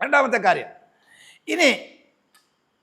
രണ്ടാമത്തെ കാര്യം. ഇനി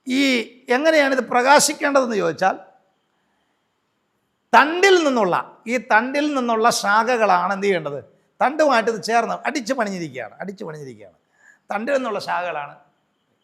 ഈ എങ്ങനെയാണ് ഇത് പ്രകാശിക്കേണ്ടതെന്ന് ചോദിച്ചാൽ തണ്ടിൽ നിന്നുള്ള ഈ തണ്ടിൽ നിന്നുള്ള ശാഖകളാണ് എന്ത് ചെയ്യേണ്ടത്? തണ്ടുമായിട്ട് ഇത് ചേർന്ന് അടിച്ച് പണിഞ്ഞിരിക്കുകയാണ് അടിച്ച് പണിഞ്ഞിരിക്കുകയാണ്. തണ്ടിൽ നിന്നുള്ള ശാഖകളാണ്.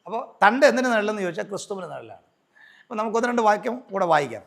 അപ്പോൾ തണ്ട് എന്തിന് നിഴലെന്ന് ചോദിച്ചാൽ ക്രിസ്തുവിന് നിഴലാണ് അപ്പോൾ നമുക്ക് ഒന്ന് രണ്ട് വാക്യം കൂടെ വായിക്കാം.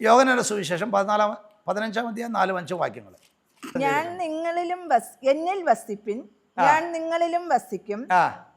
യോഗനയുടെ സുവിശേഷം പതിനാലാം പതിനഞ്ചാം അധ്യായം നാലും അഞ്ചും വാക്യങ്ങൾ. ഞാൻ നിങ്ങളിലും എന്നിൽ വസിപ്പിൻ ഞാൻ നിങ്ങളിലും വസിക്കും.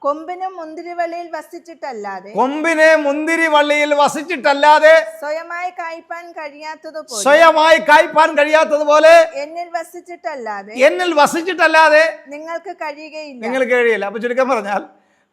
കൊമ്പിനെ മുന്തിരിവള്ളിയിൽ വസിച്ചിട്ടല്ലാതെ കൊമ്പിനെ മുന്തിരി വള്ളിയിൽ വസിച്ചിട്ടല്ലാതെ സ്വയമായി കായ്പാൻ കഴിയാത്തതുപോലെ സ്വയമായി കായ്പാൻ കഴിയാത്തതുപോലെ എന്നിൽ വസിച്ചിട്ടല്ലാതെ എന്നിൽ വസിച്ചിട്ടല്ലാതെ നിങ്ങൾക്ക് കഴിയുകയില്ല. നിങ്ങൾക്ക് കഴിയില്ല അപ്പൊ ചുരുക്കം പറഞ്ഞാൽ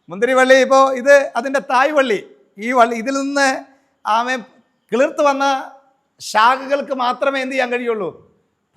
മുന്തിരിവള്ളി ഇപ്പോ ഇത് അതിന്റെ തായ് വള്ളി ഈ വള്ളി ഇതിൽ നിന്ന് ആമെ കിളിർത്ത് വന്ന ശാഖകൾക്ക് മാത്രമേ എന്ത് ചെയ്യാൻ കഴിയുള്ളൂ?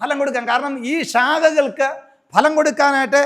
ഫലം കൊടുക്കാൻ. കാരണം ഈ ശാഖകൾക്ക് ഫലം കൊടുക്കാനായിട്ട്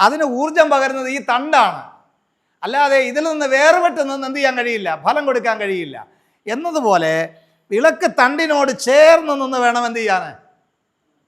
അതിന് ഊർജം പകരുന്നത് ഈ തണ്ടാണ്. അല്ലാതെ ഇതിൽ നിന്ന് വേർപെട്ട് നിന്ന് എന്ത് ചെയ്യാൻ കഴിയില്ല ഫലം കൊടുക്കാൻ കഴിയില്ല. എന്നതുപോലെ വിളക്ക് തണ്ടിനോട് ചേർന്ന് നിന്ന് വേണം എന്ത് ചെയ്യാൻ?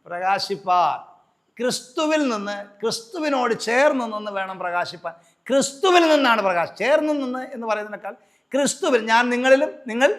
പ്രകാശിപ്പാൻ. ക്രിസ്തുവിൽ നിന്ന് ക്രിസ്തുവിനോട് ചേർന്ന് നിന്ന് വേണം പ്രകാശിപ്പാൻ. ക്രിസ്തുവിൽ നിന്നാണ് പ്രകാശം. ചേർന്ന് നിന്ന് എന്ന് പറയുന്നതിനേക്കാൾ ക്രിസ്തുവിൽ ഞാൻ നിങ്ങളിലും നിങ്ങൾ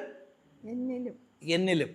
എന്നിലും. എന്നിലും.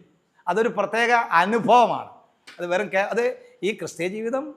അതൊരു പ്രത്യേക അനുഭവമാണ്. അത് വെറും അത് ഈ ക്രിസ്ത്യ ജീവിതം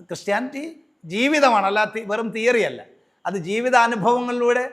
ക്രിസ്ത്യാനിറ്റി ജീവിതമാണ് അല്ല വെറും തിയറിയല്ല അത് ജീവിതാനുഭവങ്ങളിലൂടെ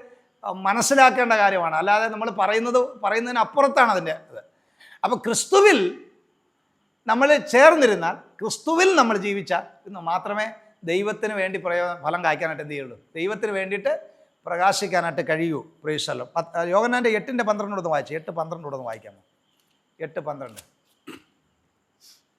മനസ്സിലാക്കേണ്ട കാര്യമാണ്. അല്ലാതെ നമ്മൾ പറയുന്നത് പറയുന്നതിന് അപ്പുറത്താണ് അതിന്റെ ഇത്. അപ്പോൾ ക്രിസ്തുവിൽ നമ്മൾ ചേർന്നിരുന്നാൽ ക്രിസ്തുവിൽ നമ്മൾ ജീവിച്ചാൽ ഇന്ന് മാത്രമേ ദൈവത്തിന് വേണ്ടി പ്രയോ ഫലം കായ്ക്കാനായിട്ട് എന്ത് ചെയ്യുള്ളൂ? ദൈവത്തിന് വേണ്ടിയിട്ട് പ്രകാശിക്കാനായിട്ട് കഴിയൂ. പ്രേക്ഷല്ലോ യോഗനാന്റെ എട്ടിന്റെ പന്ത്രണ്ടോടൊന്ന് വായിച്ചു. എട്ട് പന്ത്രണ്ടോടൊന്ന് വായിക്കാമോ എട്ട് പന്ത്രണ്ട്.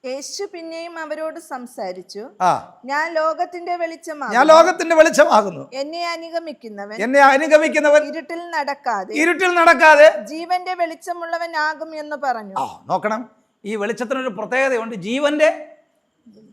യേശു പിന്നെയും അവരോട് സംസാരിച്ചു ആ. ഞാൻ ലോകത്തിന്റെ വെളിച്ചമാണ് ഞാൻ ലോകത്തിന്റെ വെളിച്ചമാകുന്നു. എന്നെ അനുഗമിക്കുന്നവൻ എന്നെ അനുഗമിക്കുന്നവൻ ഇരുട്ടിൽ നടക്കാതെ ഇരുട്ടിൽ നടക്കാതെ ജീവന്റെ വെളിച്ചമുള്ളവനാകും എന്ന് പറഞ്ഞു. ആ നോക്കണം. ഈ വെളിച്ചത്തിനൊരു പ്രത്യേകതയുണ്ട്. ജീവന്റെ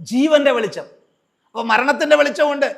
ജീവന്റെ വെളിച്ചം. അപ്പോൾ മരണത്തിന്റെ വെളിച്ചമുണ്ട്.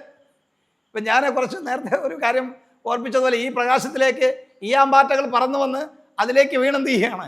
ഇപ്പം ഞാൻ കുറച്ച് നേരത്തെ ഒരു കാര്യം ഓർപ്പിച്ചതുപോലെ ഈ പ്രകാശത്തിലേക്ക് ഈ ആമ്പാറ്റകൾ പറന്നു വന്ന് അതിലേക്ക് വീണെന്ത് ചെയ്യുകയാണ്?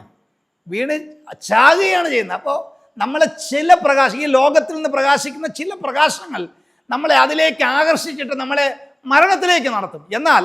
വീണ് ചാകുകയാണ് ചെയ്യുന്നത്. അപ്പോൾ നമ്മളെ ചില പ്രകാശം ഈ ലോകത്തിൽ നിന്ന് പ്രകാശിക്കുന്ന ചില പ്രകാശങ്ങൾ നമ്മളെ അതിലേക്ക് ആകർഷിച്ചിട്ട് നമ്മളെ മരണത്തിലേക്ക് നടത്തും. എന്നാൽ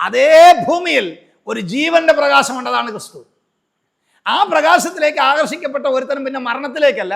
അതേ ഭൂമിയിൽ ഒരു ജീവന്റെ പ്രകാശം ഉണ്ടതാണ് ക്രിസ്തു. ആ പ്രകാശത്തിലേക്ക് ആകർഷിക്കപ്പെട്ട ഒരുത്തനും പിന്നെ മരണത്തിലേക്കല്ല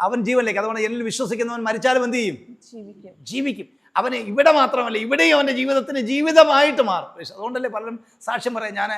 അവൻ ജീവനിലേക്ക്. അതുകൊണ്ട് എന്നിൽ വിശ്വസിക്കുന്നവൻ മരിച്ചാലും എന്ത് ചെയ്യും? ജീവിക്കും. ജീവിക്കും. അവന് ഇവിടെ മാത്രമല്ല ഇവിടെയും അവന്റെ ജീവിതത്തിന് ജീവിതമായിട്ട് മാറും. അതുകൊണ്ടല്ലേ പലരും സാക്ഷ്യം പറയാം ഞാൻ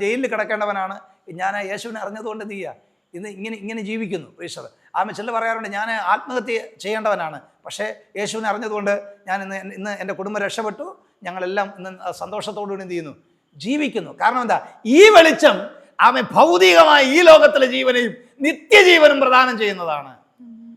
ജയിലിൽ കിടക്കേണ്ടവനാണ്. ഞാൻ യേശുവിനെ അറിഞ്ഞതുകൊണ്ട് എന്ത് ചെയ്യുക ഇന്ന് ഇങ്ങനെ ഇങ്ങനെ ജീവിക്കുന്നു ഈശ്വർ ആമ ചില പറയാറുണ്ട് ഞാൻ ആത്മഹത്യ ചെയ്യേണ്ടവനാണ്. പക്ഷേ യേശുവിനെ അറിഞ്ഞതുകൊണ്ട് ഞാൻ ഇന്ന് ഇന്ന് എന്റെ കുടുംബം രക്ഷപ്പെട്ടു. ഞങ്ങളെല്ലാം ഇന്ന് സന്തോഷത്തോടുകൂടി കൂടി ചെയ്യുന്നു? ജീവിക്കുന്നു. കാരണം എന്താ? ഈ വെളിച്ചം ആമെ ഭൗതികമായ ഈ ലോകത്തിലെ ജീവനെയും നിത്യജീവനും പ്രദാനം ചെയ്യുന്നതാണ്.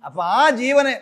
അപ്പോൾ ആ ജീവന്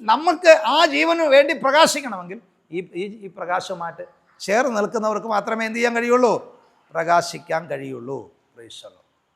നമുക്ക് ആ ജീവന് വേണ്ടി പ്രകാശിക്കണമെങ്കിൽ ഈ ഈ പ്രകാശമായിട്ട് ചേർന്ന് നിൽക്കുന്നവർക്ക് മാത്രമേ എന്ത് ചെയ്യാൻ കഴിയുള്ളൂ? പ്രകാശിക്കാൻ കഴിയുള്ളൂ.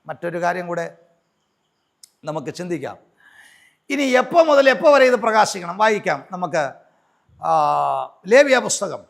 മറ്റൊരു കാര്യം കൂടെ നമുക്ക് ചിന്തിക്കാം. ഇനി എപ്പോൾ മുതൽ എപ്പോൾ വരെ ഇത് പ്രകാശിക്കണം? വായിക്കാം. നമുക്ക് ലേവിയ പുസ്തകം.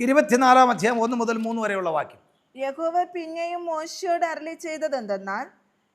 ഇരുപത്തിനാലാം അധ്യായം ഒന്ന് മുതൽ മൂന്ന് വരെയുള്ള വാക്യം. യഹോവ പിന്നെയും മോശയോട് അരളി ചെയ്തതെന്തെന്നാൽ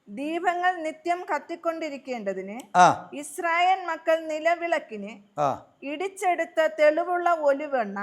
ദീപങ്ങൾ നിത്യം കത്തിക്കൊണ്ടിരിക്കേണ്ടതിന് ഇസ്രായേൽ മക്കൾ നിലവിളക്കിന് ഇടിച്ചെടുത്ത തെളിവുള്ള ഒലിവെണ്ണ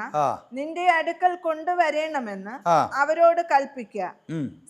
നിന്റെ അടുക്കൽ കൊണ്ടുവരേണമെന്ന് അവരോട് കൽപ്പിക്ക.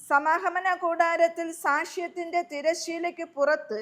സമാഗമന കൂടാരത്തിൽ സാക്ഷ്യത്തിന്റെ തിരശീലയ്ക്ക് പുറത്ത്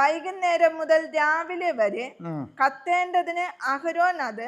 വൈകുന്നേരം മുതൽ രാവിലെ വരെ കത്തേണ്ടതിന് അഹരോൻ അത്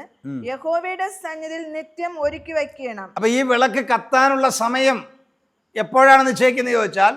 യഹോവയുടെ സന്നിധിയിൽ നിത്യം ഒരുക്കി വയ്ക്കണം. അപ്പൊ ഈ വിളക്ക് കത്താനുള്ള സമയം എപ്പോഴാണ് നിശ്ചയിക്കുന്നത് ചോദിച്ചാൽ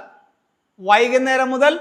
വൈകുന്നേരം മുതൽ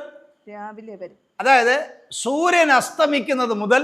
രാവിലെ വരെ. അതായത് സൂര്യൻ അസ്തമിക്കുന്നത് മുതൽ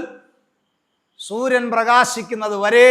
സൂര്യൻ പ്രകാശിക്കുന്നത് വരെ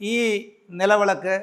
ഈ നിലവിളക്ക്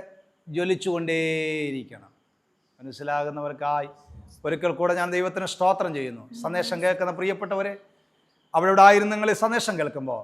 ജ്വലിച്ചുകൊണ്ടേയിരിക്കണം. മനസ്സിലാകുന്നവർക്കായി ഒരിക്കൽ കൂടെ ഞാൻ ദൈവത്തിന് സ്തോത്രം ചെയ്യുന്നു. സന്ദേശം കേൾക്കുന്ന പ്രിയപ്പെട്ടവരെ അവിടെ ആയിരുന്നു നിങ്ങൾ ഈ സന്ദേശം കേൾക്കുമ്പോൾ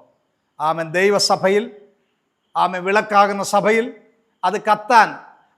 ആമൻ ദൈവസഭയിൽ ആമൻ വിളക്കാകുന്ന സഭയിൽ അത് കത്താൻ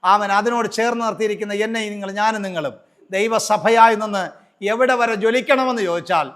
ആമൻ അതിനോട് ചേർന്ന് നിർത്തിയിരിക്കുന്ന എന്നെ നിങ്ങൾ ഞാനും നിങ്ങളും ദൈവസഭയായി നിന്ന് എവിടെ വരെ ജ്വലിക്കണമെന്ന് ചോദിച്ചാൽ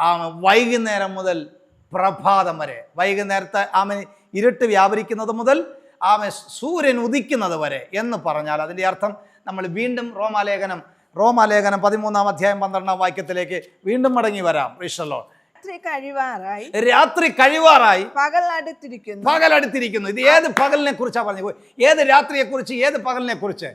ആ വൈകുന്നേരം മുതൽ പ്രഭാതം വരെ വൈകുന്നേരത്തെ ആമ ഇരുട്ട് വ്യാപരിക്കുന്നത് മുതൽ ആമ സൂര്യൻ ഉദിക്കുന്നത് വരെ എന്ന് പറഞ്ഞാൽ അതിന്റെ അർത്ഥം നമ്മൾ വീണ്ടും റോമാലേഖനം റോമാലേഖനം പതിമൂന്നാം അധ്യായം പന്ത്രണ്ടാം വാക്യത്തിലേക്ക് വീണ്ടും മടങ്ങി വരാം. വിഷല്ലോ രാത്രി കഴിവാറായി. രാത്രി കഴിവാറായി. പകൽ അടുത്തിരിക്കുന്നു. പകലടുത്തിരിക്കുന്നു ഇത് ഏത് പകലിനെ കുറിച്ചാണ് പറഞ്ഞു ഏത് രാത്രിയെ കുറിച്ച് ഏത് പകലിനെ കുറിച്ച്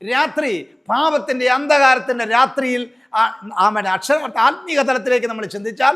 രാത്രി പാപത്തിന്റെ അന്ധകാരത്തിന്റെ രാത്രിയിൽ ആ- അക്ഷര ആത്മീക തലത്തിലേക്ക് നമ്മൾ ചിന്തിച്ചാൽ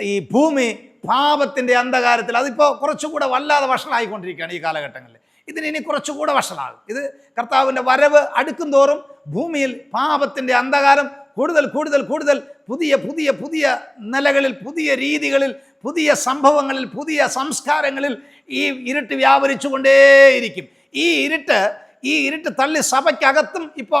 ഈ ഭൂമി പാപത്തിന്റെ അന്ധകാരത്തിൽ അതിപ്പോൾ കുറച്ചുകൂടെ വല്ലാതെ വഷളായിക്കൊണ്ടിരിക്കുകയാണ് ഈ കാലഘട്ടങ്ങളിൽ. ഇതിന് ഇനി കുറച്ചുകൂടെ വഷളാകും. ഇത് കർത്താവിന്റെ വരവ് അടുക്കും തോറും ഭൂമിയിൽ പാപത്തിന്റെ അന്ധകാരം കൂടുതൽ കൂടുതൽ കൂടുതൽ പുതിയ പുതിയ പുതിയ നിലകളിൽ പുതിയ രീതികളിൽ പുതിയ സംഭവങ്ങളിൽ പുതിയ സംസ്കാരങ്ങളിൽ ഈ ഇരുട്ട് വ്യാപരിച്ചു കൊണ്ടേയിരിക്കും ഈ ഇരുട്ട് ഈ ഇരുട്ട് തള്ളി സഭയ്ക്കകത്തും ഇപ്പോൾ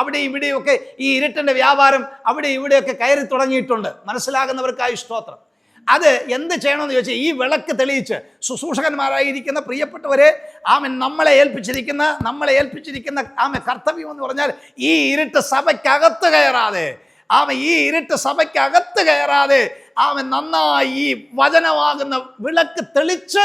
അവിടെ ഇവിടെയും ഒക്കെ ഈ ഇരുട്ടിന്റെ വ്യാപാരം അവിടെ ഇവിടെയൊക്കെ കയറി തുടങ്ങിയിട്ടുണ്ട്. മനസ്സിലാകുന്നവർക്കായി സ്തോത്രം. അത് എന്ത് ചെയ്യണമെന്ന് ചോദിച്ചാൽ ഈ വിളക്ക് തെളിയിച്ച് ശുശ്രൂഷകന്മാരായിരിക്കുന്ന പ്രിയപ്പെട്ടവരെ ആമൻ നമ്മളെ ഏൽപ്പിച്ചിരിക്കുന്ന നമ്മളെ ഏൽപ്പിച്ചിരിക്കുന്ന ആമ കർത്തവ്യം എന്ന് പറഞ്ഞാൽ ഈ ഇരുട്ട് സഭയ്ക്കകത്ത് കയറാതെ ആമ ഈ ഇരുട്ട് സഭയ്ക്കകത്ത് കയറാതെ ആമ നന്നായി ഈ വചനമാകുന്ന വിളക്ക് തെളിച്ച്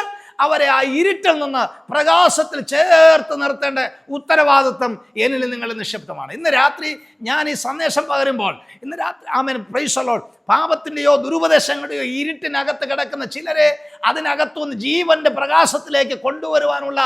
അവരെ ആ ഇരുട്ടിൽ നിന്ന് പ്രകാശത്തിൽ ചേർത്ത് നിർത്തേണ്ട ഉത്തരവാദിത്വം എന്നിൽ നിങ്ങൾ നിക്ഷിപ്തമാണ് ഇന്ന് രാത്രി ഞാൻ ഈ സന്ദേശം പകരുമ്പോൾ ഇന്ന് രാത്രി ആമൻ പ്രൈസലോൾ പാപത്തിന്റെയോ ദുരുപദേശങ്ങളുടെയോ ഇരുട്ടിനകത്ത് കിടക്കുന്ന ചിലരെ അതിനകത്തുനിന്ന് ജീവന്റെ പ്രകാശത്തിലേക്ക് കൊണ്ടുവരുവാനുള്ള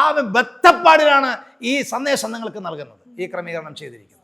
ആ ബദ്ധപ്പാടിലാണ് ഈ സന്ദേശം നിങ്ങൾക്ക് നൽകുന്നത്. ഈ ക്രമീകരണം ചെയ്തിരിക്കുന്നത്.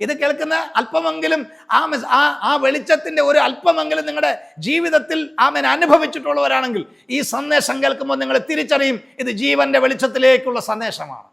ഇത് കേൾക്കുന്ന അല്പമെങ്കിലും ആ ആ ആ വെളിച്ചത്തിന്റെ ഒരു അല്പമെങ്കിലും നിങ്ങളുടെ ജീവിതത്തിൽ ആമൻ അനുഭവിച്ചിട്ടുള്ളവരാണെങ്കിൽ ഈ സന്ദേശം കേൾക്കുമ്പോൾ നിങ്ങൾ തിരിച്ചറിയും ഇത് ജീവന്റെ വെളിച്ചത്തിലേക്കുള്ള സന്ദേശമാണ്.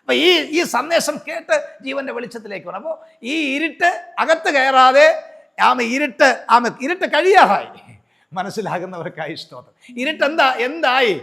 അപ്പൊ ഈ ഈ സന്ദേശം കേട്ട് ജീവന്റെ വെളിച്ചത്തിലേക്ക് വരണം അപ്പോൾ ഈ ഇരുട്ട് അകത്ത് കയറാതെ ആമ ഇരുട്ട് ആമ ഇരുട്ട് കഴിയാറായി. മനസ്സിലാകുന്നവർക്കായി സ്തോത്രം. ഇരുട്ട് എന്താ എന്തായി?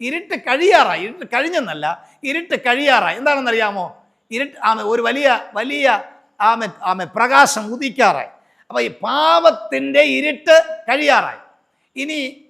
ഇരുട്ട് കഴിയാറായി. ഇരുട്ട് കഴിഞ്ഞെന്നല്ല ഇരുട്ട് കഴിയാറായി. എന്താണെന്നറിയാമോ? ഇരുട്ട് ആമ ഒരു വലിയ വലിയ ആമ ആമ പ്രകാശം ഉദിക്കാറായി. അപ്പോൾ ഈ പാപത്തിന്റെ ഇരുട്ട് കഴിയാറായി. ഇനി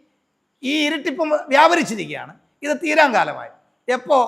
ഈ ഇരുട്ടിപ്പം വ്യാപരിച്ചിരിക്കുകയാണ്. ഇത് തീരാൻ കാലമായി. എപ്പോൾ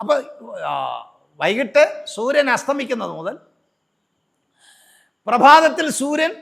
അപ്പോൾ വൈകിട്ട് സൂര്യൻ അസ്തമിക്കുന്നത് മുതൽ പ്രഭാതത്തിൽ സൂര്യൻ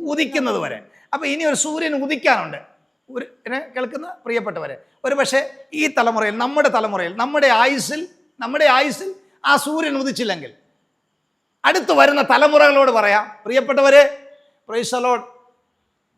ഉദിക്കുന്നത് വരെ. അപ്പോൾ ഇനി ഒരു സൂര്യൻ ഉദിക്കാനുണ്ട്. ഒരു എന്നെ കേൾക്കുന്ന പ്രിയപ്പെട്ടവരെ ഒരു പക്ഷേ ഈ തലമുറയിൽ നമ്മുടെ തലമുറയിൽ നമ്മുടെ ആയുസ്സിൽ നമ്മുടെ ആയുസ്സിൽ ആ സൂര്യൻ ഉദിച്ചില്ലെങ്കിൽ. അടുത്ത് വരുന്ന തലമുറകളോട് പറയാം പ്രിയപ്പെട്ടവരെ പ്രൈസലോഡ്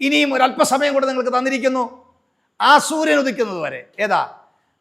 ഇനിയും ഒരു അല്പസമയം കൂടെ നിങ്ങൾക്ക് തന്നിരിക്കുന്നു. ആ സൂര്യൻ ഉദിക്കുന്നത് വരെ. ഏതാ?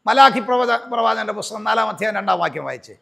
മലാഖി പ്രവച പ്രവാചകന്റെ പുസ്തകം നാലാം അധ്യായം രണ്ടാം വാക്യം വായിച്ചേ.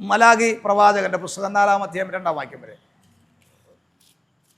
മലാഖി പ്രവാചകന്റെ പുസ്തകം നാലാം അധ്യായം രണ്ടാം വാക്യം വരെ.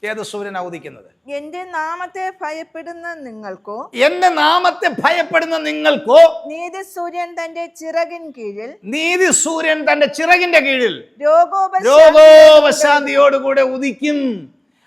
ഏത് സൂര്യനാ ഉദിക്കുന്നത്? എന്റെ നാമത്തെ ഭയപ്പെടുന്ന നിങ്ങൾക്കോ? എന്റെ നാമത്തെ ഭയപ്പെടുന്ന നിങ്ങൾക്കോ? നീതി സൂര്യൻ തന്റെ ചിറകിൻ കീഴിൽ. നീതി സൂര്യൻ തന്റെ ചിറകിന്റെ കീഴിൽ. രോഗോപ രോഗോപശാന്തിയോടുകൂടെ ഉദിക്കും.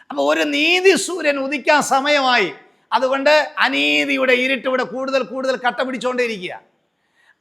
അപ്പൊ ഒരു നീതി സൂര്യൻ ഉദിക്കാൻ സമയമായി. അതുകൊണ്ട് അനീതിയുടെ ഇരുട്ട് ഇവിടെ കൂടുതൽ കൂടുതൽ കട്ട പിടിച്ചുകൊണ്ടേയിരിക്കുക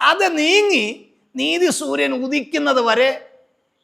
അത് നീങ്ങി നീതി സൂര്യൻ ഉദിക്കുന്നത് വരെ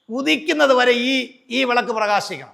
ഉദിക്കുന്നത് വരെ ഈ ഈ വിളക്ക് പ്രകാശിക്കണം.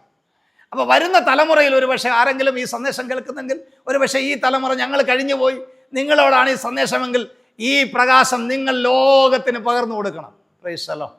അപ്പോൾ വരുന്ന തലമുറയിൽ ഒരു പക്ഷേ ആരെങ്കിലും ഈ സന്ദേശം കേൾക്കുന്നെങ്കിൽ ഒരു പക്ഷേ ഈ തലമുറ ഞങ്ങൾ കഴിഞ്ഞു പോയി. നിങ്ങളോടാണ് ഈ സന്ദേശമെങ്കിൽ ഈ പ്രകാശം നിങ്ങൾ ലോകത്തിന് പകർന്നു കൊടുക്കണം. പ്രൈസലോ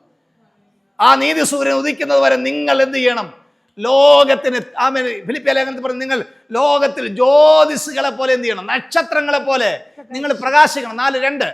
ആ നീതി സൂര്യൻ ഉദിക്കുന്നത് വരെ നിങ്ങൾ എന്ത് ചെയ്യണം? ലോകത്തിന് ആമേ ഫിലിപ്പിയ ലേഖനത്തിൽ പറഞ്ഞു നിങ്ങൾ ലോകത്തിൽ ജ്യോതിസുകളെ പോലെ എന്ത് ചെയ്യണം? നക്ഷത്രങ്ങളെ പോലെ നിങ്ങൾ പ്രകാശിക്കണം. നാല് രണ്ട്.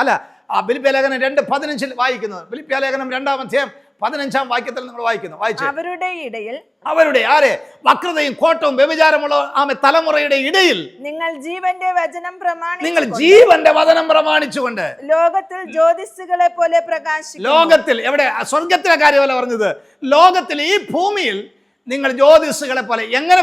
അല്ല ആ ഫിലിപ്പിയ ലേഖനം രണ്ട് പതിനഞ്ചിൽ വായിക്കുന്നത്. ഫിലിപ്പിയ ലേഖനം രണ്ടാം അധ്യായം പതിനഞ്ചാം വാക്യത്തിൽ നിങ്ങൾ വായിക്കുന്നു. വായിച്ചു. അവരുടെ ഇടയിൽ അവരുടെ ആരെ? വക്രതയും കോട്ടവും വ്യഭിചാരമുള്ള ആമെ തലമുറയുടെ ഇടയിൽ നിങ്ങൾ ജീവന്റെ വചനം പ്രമാണി നിങ്ങൾ ജീവന്റെ വചനം പ്രമാണിച്ചുകൊണ്ട് ലോകത്തിൽ ജ്യോതിസുകളെ പോലെ പ്രകാശിക്കും ലോകത്തിൽ എവിടെ? സ്വർഗത്തിലെ കാര്യമല്ല പറഞ്ഞത്. ലോകത്തിൽ ഈ ഭൂമിയിൽ നിങ്ങൾ ജ്യോതിസുകളെ പോലെ എങ്ങനെ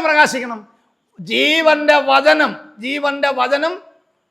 പ്രകാശിക്കണം? ജീവന്റെ വചനം ജീവന്റെ വചനം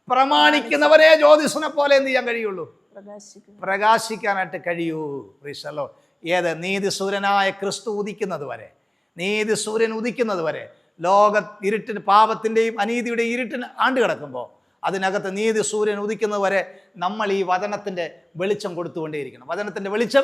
പ്രമാണിക്കുന്നവരെ ജ്യോതിസിനെ പോലെ എന്ത് ചെയ്യാൻ കഴിയുള്ളൂ? പ്രകാശിക്കും പ്രകാശിക്കാനായിട്ട് കഴിയൂ. പ്രീസല്ലോ ഏത്? നീതി സൂര്യനായ ക്രിസ്തു ഉദിക്കുന്നത് വരെ. നീതി സൂര്യൻ ഉദിക്കുന്നത് വരെ. ലോക ഇരുട്ടിന് പാപത്തിന്റെയും അനീതിയുടെയും ഇരുട്ടിന് ആണ്ട് കിടക്കുമ്പോൾ അതിനകത്ത് നീതി സൂര്യൻ ഉദിക്കുന്നത് വരെ നമ്മൾ ഈ വചനത്തിന്റെ വെളിച്ചം കൊടുത്തുകൊണ്ടേയിരിക്കണം. വചനത്തിന്റെ വെളിച്ചം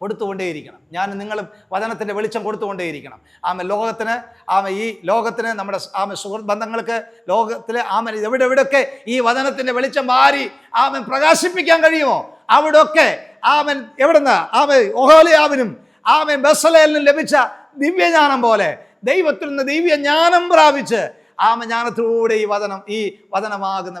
കൊടുത്തുകൊണ്ടേയിരിക്കണം. ഞാൻ നിങ്ങളും വചനത്തിന്റെ വെളിച്ചം കൊടുത്തുകൊണ്ടേയിരിക്കണം. ആമ ലോകത്തിന് ആമ ഈ ലോകത്തിന് നമ്മുടെ ആമ സുഹൃത്ത് ബന്ധങ്ങൾക്ക് ലോകത്തിലെ ആമ എവിടെ എവിടെയൊക്കെ ഈ വചനത്തിന്റെ വെളിച്ചം മാറി ആമ പ്രകാശിപ്പിക്കാൻ കഴിയുമോ? അവിടെയൊക്കെ ആമൻ എവിടുന്ന്? ആമ ഒഹോലിയാവിനും ആമൻ ബസലേലിനും ലഭിച്ച ദിവ്യജ്ഞാനം പോലെ ദൈവത്തിൽ നിന്ന് ദിവ്യജ്ഞാനം പ്രാപിച്ച് ആമ ജ്ഞാനത്തിലൂടെ ഈ വചനം ഈ വചനമാകുന്ന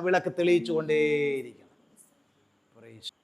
വിളക്ക് തെളിയിച്ചുകൊണ്ടേയിരിക്കണം കൊണ്ടേയിരിക്കണം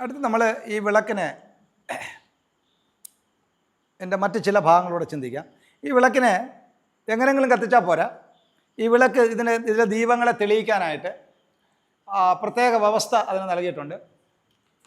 അടുത്ത് നമ്മൾ ഈ വിളക്കിനെ എന്റെ മറ്റ് ചില ഭാഗങ്ങളോട് ചിന്തിക്കാം. ഈ വിളക്കിനെ എങ്ങനെങ്കിലും കത്തിച്ചാൽ പോരാ. ഈ വിളക്ക് ഇതിനെ ഇതിലെ ദീപങ്ങളെ തെളിയിക്കാനായിട്ട് പ്രത്യേക വ്യവസ്ഥ അതിന് നൽകിയിട്ടുണ്ട്.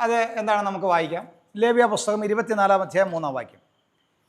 അത് എന്താണ് നമുക്ക് വായിക്കാം. ലേവ്യ പുസ്തകം ഇരുപത്തിനാലാം അധ്യായം മൂന്നാം വാക്യം.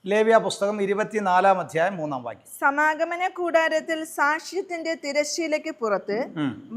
ലേവ്യ പുസ്തകം ഇരുപത്തിനാലാം അധ്യായം മൂന്നാം വാക്യം. സമാഗമന കൂടാരത്തിൽ സാക്ഷ്യത്തിന്റെ തിരശ്ശീലയ്ക്ക് പുറത്ത്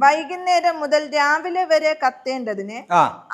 വൈകുന്നേരം മുതൽ രാവിലെ വരെ കത്തേണ്ടതിന്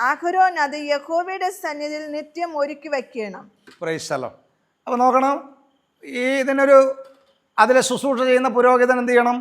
അഹരോൻ അത് യഹോവയുടെ സന്നിധിയിൽ നിത്യം ഒരുക്കി വയ്ക്കണം. പ്രൈസ്തലം അപ്പോൾ നോക്കണം ഈ ഇതിനൊരു അതിലെ ശുശ്രൂഷ ചെയ്യുന്ന പുരോഹിതൻ എന്ത് ചെയ്യണം?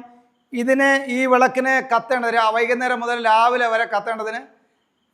ഇതിനെ ഈ വിളക്കിനെ കത്തേണ്ടത് വൈകുന്നേരം മുതൽ രാവിലെ വരെ കത്തേണ്ടതിന്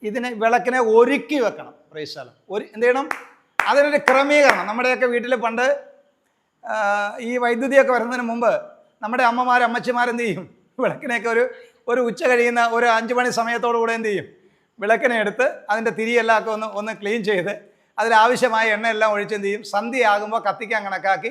ഇതിനെ വിളക്കിനെ ഒരുക്കി വെക്കണം. പ്രൈസ്തലം ഒരു എന്ത് ചെയ്യണം? അതിനൊരു ക്രമീകരണം. നമ്മുടെയൊക്കെ വീട്ടിൽ പണ്ട് ഈ വൈദ്യുതിയൊക്കെ വരുന്നതിന് മുമ്പ് നമ്മുടെ അമ്മമാർ അമ്മച്ചിമാരെന്ത് ചെയ്യും? വിളക്കിനെയൊക്കെ ഒരു ഒരു ഉച്ച കഴിയുന്ന ഒരു അഞ്ച് മണി സമയത്തോടു കൂടെ എന്ത് ചെയ്യും? വിളക്കിനെ എടുത്ത് അതിന്റെ തിരിയെല്ലാം ഒക്കെ ഒന്ന് ഒന്ന് ക്ലീൻ ചെയ്ത് അതിലാവശ്യമായ എണ്ണയെല്ലാം ഒഴിച്ച് എന്ത് ചെയ്യും? സന്ധ്യയാകുമ്പോൾ കത്തിക്കാൻ കണക്കാക്കി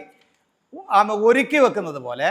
ഒരുക്കി വെക്കുന്നത് പോലെ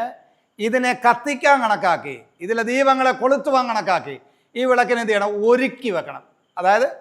ഇതിനെ കത്തിക്കാൻ കണക്കാക്കി ഇതിലെ ദീപങ്ങളെ കൊളുത്തുവാൻ കണക്കാക്കി ഈ വിളക്കിനെ എന്ത് ചെയ്യണം? ഒരുക്കി വെക്കണം. അതായത്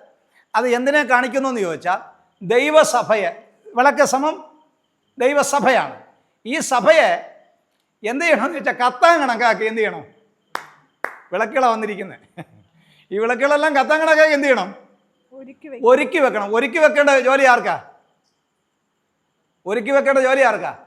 അത് എന്തിനെ കാണിക്കുന്നു എന്ന് ചോദിച്ചാൽ ദൈവസഭയെ വിളക്ക് സമം ദൈവസഭയാണ്. ഈ സഭയെ എന്ത് ചെയ്യണമെന്ന് ചോദിച്ചാൽ കത്താൻ കണക്കാക്കി എന്ത് ചെയ്യണം? വിളക്കുകള വന്നിരിക്കുന്നത് ഈ വിളക്കുകളെല്ലാം കത്താൻ കണക്കാക്കി എന്ത് ചെയ്യണം? ഒരുക്കി വെക്കണം. ഒരുക്കി വെക്കേണ്ട ജോലി ആർക്കാ? ഒരുക്കി വെക്കേണ്ട ജോലി ആർക്കാ?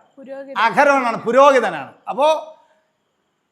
അഖരവനാണ് പുരോഹിതനാണ്. അപ്പോൾ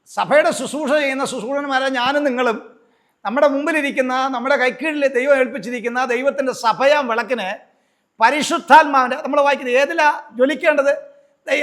സഭയുടെ ശുശ്രൂഷ ചെയ്യുന്ന ശുശ്രൂഷന്മാരെ ഞാനും നിങ്ങളും നമ്മുടെ മുമ്പിലിരിക്കുന്ന നമ്മുടെ കൈക്കീഴിൽ ദൈവം ഏൽപ്പിച്ചിരിക്കുന്ന ദൈവത്തിന്റെ സഭയാം വിളക്കിന് പരിശുദ്ധാത്മാവിന്റെ നമ്മൾ വായിക്കുന്നത് ഏതിലാ ജ്വലിക്കേണ്ടത്?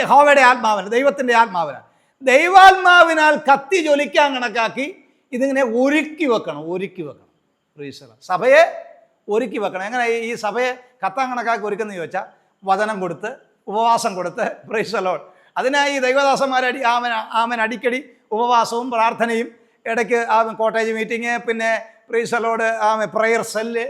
ഹോവയുടെ ആത്മാവിന് ദൈവത്തിന്റെ ആത്മാവിന്. ദൈവാത്മാവിനാൽ കത്തി ജ്വലിക്കാൻ കണക്കാക്കി ഇതിങ്ങനെ ഒരുക്കി വെക്കണം ഒരുക്കി വെക്കണം. പ്രീശ്വരം സഭയെ ഒരുക്കി വെക്കണം. എങ്ങനെ ഈ- സഭയെ കത്താൻ കണക്കാക്കി ഒരുക്കുന്ന ചോദിച്ചാൽ വചനം കൊടുത്ത് ഉപവാസം കൊടുത്ത് പ്രൈസലോൺ അതിനായി ദൈവദാസന്മാരടി ആമൻ ആമൻ അടിക്കടി ഉപവാസവും പ്രാർത്ഥനയും ഇടയ്ക്ക് ആ കോട്ടേജ് മീറ്റിംഗ് പിന്നെ പ്രീസലോട് ആ പ്രയർ സെല്ല്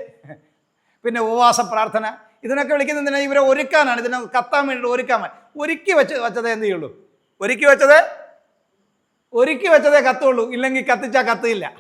പിന്നെ ഉപവാസ പ്രാർത്ഥന. ഇതിനൊക്കെ വിളിക്കുന്നതിന് ഇവരെ ഒരുക്കാനാണ്. ഇതിനെ കത്താൻ വേണ്ടി ഒരുക്കാൻ ഒരുക്കി വെച്ച് വെച്ചതേ എന്ത് ചെയ്യുള്ളൂ? ഒരുക്കി വെച്ചത്? ഒരുക്കി വെച്ചതേ കത്തുള്ളൂ. ഇല്ലെങ്കിൽ കത്തിച്ചാൽ കത്തിയില്ല.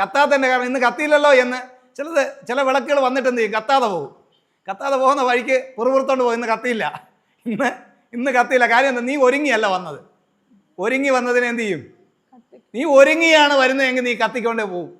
കത്താത്തതിന്റെ കാരണം ഇന്ന് കത്തിയില്ലല്ലോ എന്ന് ചിലത് ചില വിളക്കുകൾ വന്നിട്ട് എന്ത് ചെയ്യും? കത്താതെ പോകും. കത്താതെ പോകുന്ന വഴിക്ക് പുറപുറത്തോണ്ട് പോകും ഇന്ന് കത്തിയില്ല. ഇന്ന് ഇന്ന് കത്തിയില്ല. കാര്യം എന്താ? നീ ഒരുങ്ങിയല്ല വന്നത്. ഒരുങ്ങി വന്നതിനെന്ത് ചെയ്യും? നീ ഒരുങ്ങിയാണ് വരുന്നതെങ്കിൽ നീ കത്തിക്കൊണ്ടേ പോകും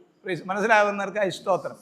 മനസ്സിലാകുന്നവർക്ക് ഇഷ്ടോത്രം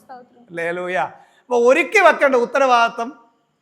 ലേലൂയ അപ്പോൾ ഒരുക്കി വെക്കേണ്ട ഉത്തരവാദിത്വം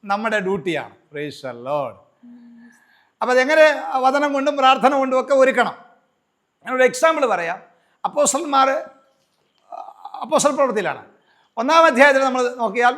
നമ്മുടെ ഡ്യൂട്ടിയാണ്. പ്രൈസ് ലോഡ് അപ്പോൾ അതെങ്ങനെ വചനം കൊണ്ടും പ്രാർത്ഥന കൊണ്ടും ഒക്കെ ഒരുക്കണം? ഞാനൊരു എക്സാമ്പിൾ പറയാം. അപ്പോസൽമാർ അപ്പോസൽ പ്രവൃത്തിയിലാണ്. ഒന്നാം അധ്യായത്തിൽ നമ്മൾ നോക്കിയാൽ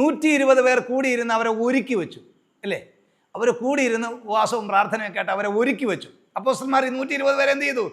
നൂറ്റി ഇരുപത് പേർ കൂടിയിരുന്ന് അവരെ ഒരുക്കി വെച്ചു. അല്ലേ? അവർ കൂടിയിരുന്ന് ഉപവാസവും പ്രാർത്ഥനയൊക്കെ ആയിട്ട് അവരെ ഒരുക്കി വെച്ചു. അപ്പോസന്മാർ ഈ നൂറ്റി ഇരുപത് പേരെ എന്ത് ചെയ്തു?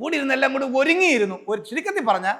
കൂടിയിരുന്ന് എല്ലാം കൂടി ഒരുങ്ങിയിരുന്നു. ഒരു ചുരുക്കത്തിൽ പറഞ്ഞാൽ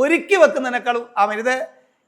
ഒരുക്കി വെക്കുന്നതിനേക്കാളും ആ ഇത്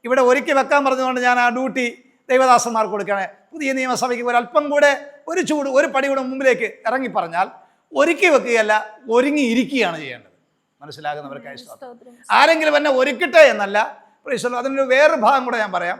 ഇവിടെ ഒരുക്കി വെക്കാൻ പറഞ്ഞതുകൊണ്ട് ഞാൻ ആ ഡ്യൂട്ടി ദൈവദാസന്മാർക്ക് കൊടുക്കുകയാണ്. പുതിയ നിയമസഭയ്ക്ക് ഒരല്പം കൂടെ ഒരു ചൂട് ഒരു പടി കൂടെ മുമ്പിലേക്ക് ഇറങ്ങി പറഞ്ഞാൽ ഒരുക്കി വെക്കുകയല്ല ഒരുങ്ങിയിരിക്കുകയാണ് ചെയ്യേണ്ടത്. മനസ്സിലാകുന്നവർക്കായി. ആരെങ്കിലും എന്നെ ഒരുക്കട്ടെ എന്നല്ല അതിനൊരു വേറൊരു ഭാഗം കൂടെ ഞാൻ പറയാം.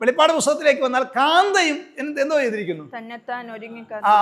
വെളിപ്പാട് പുസ്തകത്തിലേക്ക് വന്നാൽ കാന്തയും എന്ത് എന്തോ ചെയ്തിരിക്കുന്നു? ആ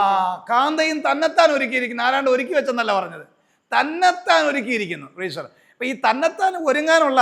കാന്തയും തന്നെത്താൻ ഒരുക്കിയിരിക്കുന്നു. ആരാണ്ട് ഒരുക്കി വെച്ചെന്നല്ല പറഞ്ഞത്. തന്നെത്താൻ ഒരുക്കിയിരിക്കുന്നു പ്രീശ്വർ അപ്പം ഈ തന്നെത്താൻ ഒരുങ്ങാനുള്ള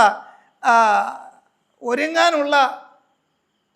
ഒരുങ്ങാനുള്ള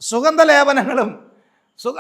സുഗന്ധലേപനങ്ങളും സുഖ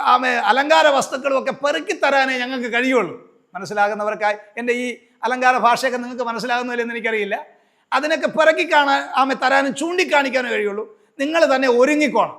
അലങ്കാര വസ്തുക്കളും ഒക്കെ പെറുക്കി തരാനേ ഞങ്ങൾക്ക് കഴിയുള്ളൂ. മനസ്സിലാകുന്നവർക്കായി എന്റെ ഈ അലങ്കാര ഭാഷയൊക്കെ നിങ്ങൾക്ക് മനസ്സിലാകുന്നില്ലെന്ന് എനിക്കറിയില്ല. അതിനൊക്കെ പിറക്കി കാണാൻ ആമെ തരാനും ചൂണ്ടിക്കാണിക്കാനും കഴിയുള്ളൂ. നിങ്ങൾ തന്നെ ഒരുങ്ങിക്കോണം.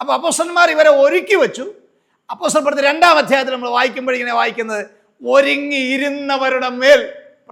അപ്പോൾ അപ്പോസ്റ്റന്മാർ ഇവരെ ഒരുക്കി വെച്ചു. അപ്പോസ്റ്റൽപ്പെടുത്തി രണ്ടാം അധ്യായത്തിൽ നമ്മൾ വായിക്കുമ്പോഴിങ്ങനെ വായിക്കുന്നത് ഒരുങ്ങിയിരുന്നവരുടെ മേൽ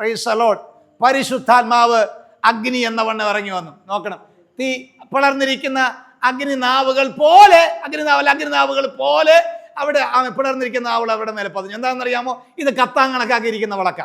പ്രൈസ് അലോട്ട് പരിശുദ്ധാത്മാവ് അഗ്നി എന്ന വണ്ണം ഇറങ്ങി വന്നു. നോക്കണം. തീ പിളർന്നിരിക്കുന്ന അഗ്നിനാവുകൾ പോലെ അഗ്നിനാവല്ല അഗ്നിനാവുകൾ പോലെ അവിടെ പിളർന്നിരിക്കുന്ന ആവൾ അവിടെ മേലെ പതിഞ്ഞു. എന്താണെന്നറിയാമോ? ഇത് കത്താൻ കണക്കാക്കിയിരിക്കുന്ന വിളക്ക.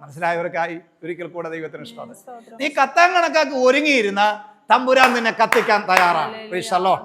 മനസ്സിലായവർക്കായി ഒരിക്കൽ കൂടെ ദൈവത്തിന് ഇഷ്ടമാണ് നീ കത്താൻ കണക്കാക്കി ഒരുങ്ങിയിരുന്ന തമ്പുരാൻ നിന്നെ കത്തിക്കാൻ തയ്യാറാണ്. Lord.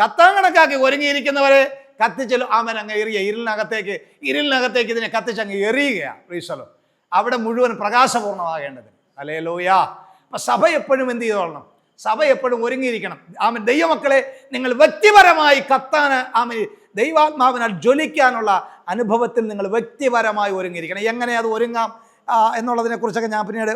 കത്താൻ കണക്കാക്കി ഒരുങ്ങിയിരിക്കുന്നവരെ കത്തിച്ചല്ലോ. അവൻ അങ്ങ് എറിയ ഇരുളിനകത്തേക്ക് ഇരുളിനകത്തേക്ക് ഇതിനെ കത്തിച്ചങ്ങ് എറിയുകയാണ്. പ്രീസലോ അവിടെ മുഴുവൻ പ്രകാശപൂർണമാകേണ്ടത് അല്ലേ ലോയാ അപ്പം സഭ എപ്പോഴും എന്ത് ചെയ്തോളണം? സഭ എപ്പോഴും ഒരുങ്ങിയിരിക്കണം. ആമൻ. ദൈവമക്കളെ നിങ്ങൾ വ്യക്തിപരമായി കത്താൻ ആമൻ. ദൈവാത്മാവിനാൽ ജ്വലിക്കാനുള്ള അനുഭവത്തിൽ നിങ്ങൾ വ്യക്തിപരമായി ഒരുങ്ങിയിരിക്കണം. എങ്ങനെ അത് ഒരുങ്ങാം? എന്നുള്ളതിനെ എന്നുള്ളതിനെക്കുറിച്ചൊക്കെ ഞാൻ പിന്നീട്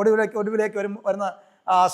ഒടുവിലേക്ക് ഒടുവിലേക്ക് വരും വരുന്ന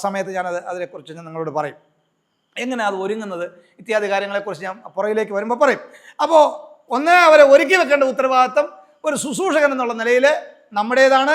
സമയത്ത് ഞാനത് അതിനെക്കുറിച്ച് ഞാൻ നിങ്ങളോട് പറയും. എങ്ങനെ അത് ഒരുങ്ങുന്നത്? ഇത്യാദി കാര്യങ്ങളെക്കുറിച്ച് ഞാൻ പുറകിലേക്ക് വരുമ്പോൾ പറയും. അപ്പോൾ ഒന്നേ അവരെ ഒരുക്കി വെക്കേണ്ട ഉത്തരവാദിത്തം ഒരു ശുശ്രൂഷകൻ എന്നുള്ള നിലയിൽ നമ്മുടേതാണ്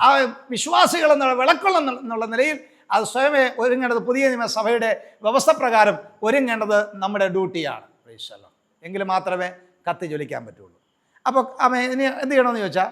ആ വിശ്വാസികൾ എന്നുള്ള വിളക്കുള്ള എന്നുള്ള നിലയിൽ അത് സ്വയമേ ഒരുങ്ങേണ്ടത് പുതിയ നിയമസഭയുടെ വ്യവസ്ഥ പ്രകാരം ഒരുങ്ങേണ്ടത് നമ്മുടെ ഡ്യൂട്ടിയാണ്. ഈശ്വരം. എങ്കിൽ മാത്രമേ കത്തി ജ്വലിക്കാൻ പറ്റുള്ളൂ. അപ്പോൾ അമ്മ ഇനി എന്ത് ചെയ്യണമെന്ന് ചോദിച്ചാൽ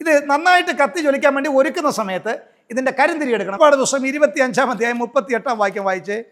ഇത് നന്നായിട്ട് കത്തി ജ്വലിക്കാൻ വേണ്ടി ഒരുക്കുന്ന സമയത്ത് ഇതിന്റെ കരിന്തിരി എടുക്കണം. ഒരുപാട് ദിവസം ഇരുപത്തി അഞ്ചാം അധ്യായം മുപ്പത്തി എട്ടാം വാക്യം വായിച്ചേ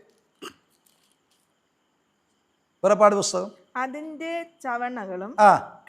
പുറപ്പാട് പുസ്തകം. അതിന്റെ ചവണകളും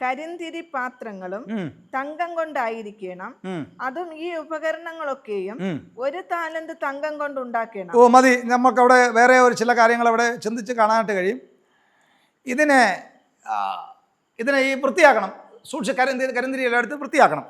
കരിന്തിരി പാത്രങ്ങളും തങ്കം കൊണ്ടായിരിക്കണം. അതും ഈ ഉപകരണങ്ങളൊക്കെയും. ഒരു താലന്ത് തങ്കം കൊണ്ട് ഉണ്ടാക്കണം. ഓ മതി. നമുക്ക് അവിടെ വേറെ ഒരു ചില കാര്യങ്ങൾ അവിടെ ചിന്തിച്ച് കാണാനായിട്ട് കഴിയും. ഇതിനെ ഇതിനെ ഈ വൃത്തിയാക്കണം. സൂക്ഷിച്ച് കരിന്തിരി കരിന്തിരി എല്ലാം എടുത്ത് വൃത്തിയാക്കണം.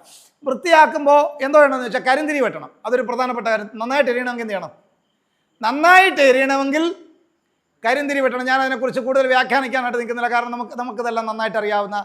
വൃത്തിയാക്കുമ്പോൾ എന്തോ വേണമെന്ന് വെച്ചാൽ കരിന്തിരി വെട്ടണം. അതൊരു പ്രധാനപ്പെട്ട കാര്യം. നന്നായിട്ട് എറിയണമെങ്കിൽ എന്ത് ചെയ്യണം? നന്നായിട്ട് എറിയണമെങ്കിൽ കരിന്തിരി വെട്ടണം ഞാൻ അതിനെക്കുറിച്ച് കൂടുതൽ വ്യാഖ്യാനിക്കാനായിട്ട് നിൽക്കുന്നില്ല. കാരണം നമുക്ക് നമുക്കിതെല്ലാം നന്നായിട്ട് അറിയാവുന്ന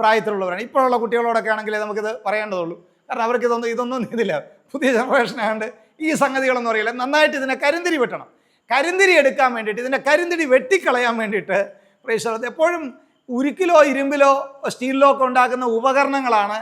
പ്രായത്തിലുള്ളവരാണ്. ഇപ്പോഴുള്ള കുട്ടികളോടൊക്കെ ആണെങ്കിൽ നമുക്കിത് പറയേണ്ടതുള്ളൂ. കാരണം അവർക്ക് ഇതൊന്നും ഇതൊന്നും ഇതില്ല. പുതിയ ജനറേഷൻ ഈ സംഗതികളൊന്നും അറിയില്ല. നന്നായിട്ട് ഇതിനെ കരിന്തിരി വെട്ടണം. കരിന്തിരി എടുക്കാൻ വേണ്ടിയിട്ട് ഇതിന്റെ കരിന്തിരി വെട്ടിക്കളയാൻ വേണ്ടിയിട്ട് പ്രേക്ഷകർ എപ്പോഴും ഉരുക്കിലോ ഇരുമ്പിലോ സ്റ്റീലിലോ ഒക്കെ ഉണ്ടാക്കുന്ന ഉപകരണങ്ങളാണ്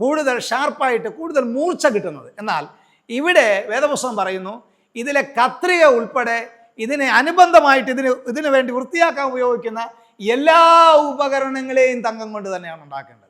കൂടുതൽ ഷാർപ്പായിട്ട് കൂടുതൽ മൂർച്ച കിട്ടുന്നത്. എന്നാൽ ഇവിടെ വേദപുസ്തകം പറയുന്നു ഇതിലെ കത്രിക ഉൾപ്പെടെ ഇതിനെ അനുബന്ധമായിട്ട് ഇതിന് ഇതിനു വേണ്ടി വൃത്തിയാക്കാൻ ഉപയോഗിക്കുന്ന എല്ലാ ഉപകരണങ്ങളെയും തങ്കം കൊണ്ട് തന്നെയാണ് ഉണ്ടാക്കേണ്ടത്.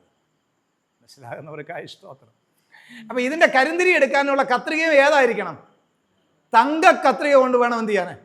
മനസ്സിലാകുന്നവർക്കായി സ്തോത്രം. അപ്പൊ ഇതിന്റെ കരിന്തിരി എടുക്കാനുള്ള കത്രികയും ഏതായിരിക്കണം? തങ്ക കത്രിക കൊണ്ട് വേണം എന്ത് ചെയ്യാൻ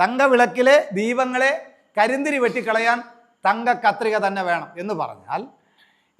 തങ്ക വിളക്കിലെ ദീപങ്ങളെ കരിന്തിരി വെട്ടിക്കളയാൻ തങ്ക കത്രിക തന്നെ വേണം എന്ന് പറഞ്ഞാൽ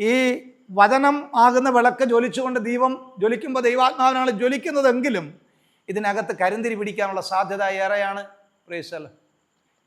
ഈ വചനം ആകുന്ന വിളക്ക് ജ്വലിച്ചുകൊണ്ട് ദീപം ജ്വലിക്കുമ്പോൾ ദൈവാത്മാവിനാണ് ജ്വലിക്കുന്നതെങ്കിലും ഇതിനകത്ത് കരിന്തിരി പിടിക്കാനുള്ള സാധ്യത ഏറെയാണ്. പ്രേസൽ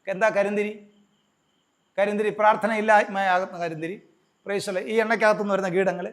എന്താ കരിന്തിരി? കരിന്തിരി പ്രാർത്ഥനയില്ലായ്മയാകുന്ന കരിന്തിരി. പ്രേസൽ ഈ എണ്ണയ്ക്കകത്തുനിന്ന് വരുന്ന കീടങ്ങൾ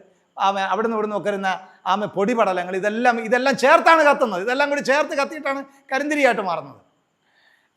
ആമ അവിടെ നിന്ന് ഇവിടെ വരുന്ന ആമ പൊടിപടലങ്ങൾ ഇതെല്ലാം ഇതെല്ലാം ചേർത്താണ് കത്തുന്നത്. ഇതെല്ലാം കൂടി ചേർത്ത് കത്തിയിട്ടാണ് കരിന്തിരിയായിട്ട് മാറുന്നത്.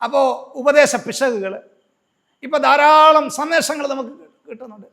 അപ്പോൾ ഉപദേശ പിശകുകൾ ഇപ്പോൾ ധാരാളം സന്ദേശങ്ങൾ നമുക്ക് കിട്ടുന്നുണ്ട്.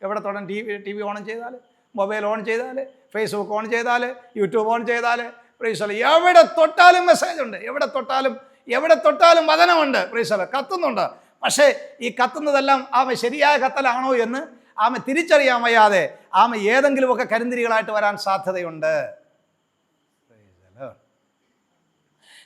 എവിടെ തുടങ്ങി? T V T V on ചെയ്താൽ മൊബൈൽ ഓൺ ചെയ്താൽ ഫേസ്ബുക്ക് ഓൺ ചെയ്താൽ യൂട്യൂബ് ഓൺ ചെയ്താൽ പ്രീസല എവിടെ തൊട്ടാലും മെസ്സേജ് ഉണ്ട്. എവിടെ തൊട്ടാലും എവിടെ തൊട്ടാലും വചനമുണ്ട്. പ്രീസല കത്തുന്നുണ്ട്. പക്ഷേ ഈ കത്തുന്നതെല്ലാം ആമ ശരിയായ കത്തലാണോ എന്ന് ആമ തിരിച്ചറിയാൻ വയ്യാതെ ആമ ഏതെങ്കിലുമൊക്കെ കരിന്തിരികളായിട്ട് വരാൻ സാധ്യതയുണ്ട്.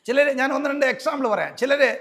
ചിലർ ഞാൻ ഒന്ന് രണ്ട് എക്സാമ്പിൾ പറയാം. ചിലർ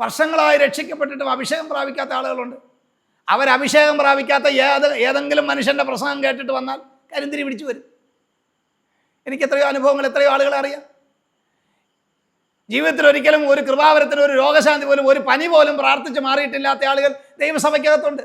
വർഷങ്ങളായി രക്ഷിക്കപ്പെട്ടിട്ടും അഭിഷേകം പ്രാപിക്കാത്ത ആളുകളുണ്ട്. അവർ അഭിഷേകം പ്രാപിക്കാത്ത ഏത് ഏതെങ്കിലും മനുഷ്യന്റെ പ്രസംഗം കേട്ടിട്ട് വന്നാൽ കരിന്തിരി പിടിച്ചു വരും. എനിക്ക് എത്രയോ അനുഭവങ്ങൾ എത്രയോ ആളുകളെ അറിയാം. ജീവിതത്തിൽ ഒരിക്കലും ഒരു കൃപാവരത്തിന് ഒരു രോഗശാന്തി പോലും ഒരു പനി പോലും പ്രാർത്ഥിച്ച് മാറിയിട്ടില്ലാത്ത ആളുകൾ ദൈവസഭയ്ക്കകത്തുണ്ട്.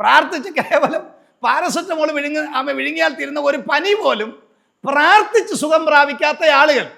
പ്രാർത്ഥിച്ച് കേവലം പാരസെറ്റമോൾ വിഴുങ്ങ ആമ വിഴുങ്ങിയാൽ തീരുന്ന ഒരു പനി പോലും പ്രാർത്ഥിച്ച് സുഖം പ്രാപിക്കാത്ത ആളുകൾ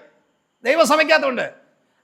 ദൈവസഭയ്ക്കകത്തുണ്ട്.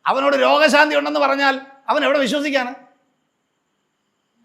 അവനോട് രോഗശാന്തി ഉണ്ടെന്ന് പറഞ്ഞാൽ അവൻ എവിടെ വിശ്വസിക്കാണ്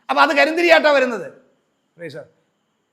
അപ്പം അത് കരിന്തിരിയായിട്ടാണ് വരുന്നത്.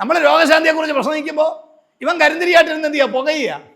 നമ്മൾ രോഗശാന്തിയെക്കുറിച്ച് പ്രസംഗിക്കുമ്പോൾ ഇവൻ കരിന്തിരിയായിട്ടിരുന്ന് എന്ത് ചെയ്യുക പുകയുക.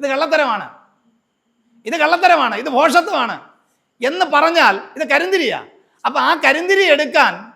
ഇത് കള്ളത്തരമാണ്. ഇത് കള്ളത്തരമാണ്. ഇത് ഭോഷത്വമാണ് എന്ന് പറഞ്ഞാൽ ഇത് കരിന്തിരിയാ. അപ്പം ആ കരിന്തിരി എടുക്കാൻ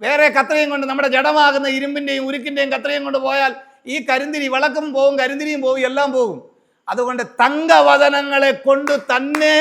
വേറെ കത്രയും കൊണ്ട് നമ്മുടെ ജഡമാകുന്ന ഇരുമ്പിന്റെയും ഉരുക്കിന്റെയും കത്രയും കൊണ്ട് പോയാൽ ഈ കരിന്തിരി വിളക്കും പോകും കരിന്തിരിയും പോകും എല്ലാം പോകും. അതുകൊണ്ട് തങ്കവദനങ്ങളെ കൊണ്ട് തന്നെ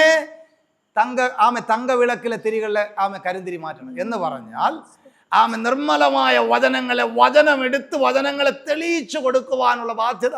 തങ്ക ആമെ തങ്ക വിളക്കിലെ തിരികളിലെ ആമെ കരിന്തിരി മാറ്റണം എന്ന് പറഞ്ഞാൽ ആമെ നിർമ്മലമായ വചനങ്ങളെ വചനമെടുത്ത് വചനങ്ങളെ തെളിയിച്ചു കൊടുക്കുവാനുള്ള ബാധ്യത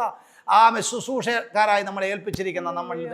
ആമെ ശുശ്രൂഷക്കാരായി നമ്മളെ ഏൽപ്പിച്ചിരിക്കുന്ന നമ്മളിൽ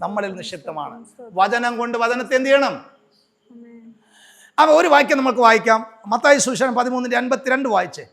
നമ്മളിൽ നിക്ഷിപ്തമാണ്. വചനം കൊണ്ട് വചനത്തെ എന്ത് ചെയ്യണം? അപ്പോൾ ഒരു വാക്യം നമുക്ക് വായിക്കാം. മത്തായി സുശേഷം പതിമൂന്നിന്റെ അൻപത്തിരണ്ട് വായിച്ചേ.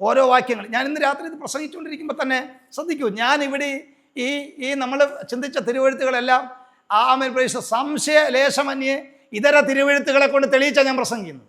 ഓരോ വാക്യങ്ങൾ. ഞാൻ ഇന്ന് രാത്രി ഇത് പ്രസംഗിച്ചുകൊണ്ടിരിക്കുമ്പോൾ തന്നെ ശ്രദ്ധിക്കൂ. ഞാൻ ഇവിടെ ഈ ഈ നമ്മൾ ചിന്തിച്ച തിരുവഴുത്തുകളെല്ലാം ആമേൽ പ്രവേശിച്ച സംശയ ലേശമന്യേ ഇതര തിരുവഴുത്തുകളെ കൊണ്ട് തെളിയിച്ചാൽ ഞാൻ പ്രസംഗിക്കുന്നു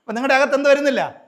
അപ്പം നിങ്ങളുടെ അകത്ത് എന്ത് വരുന്നില്ല?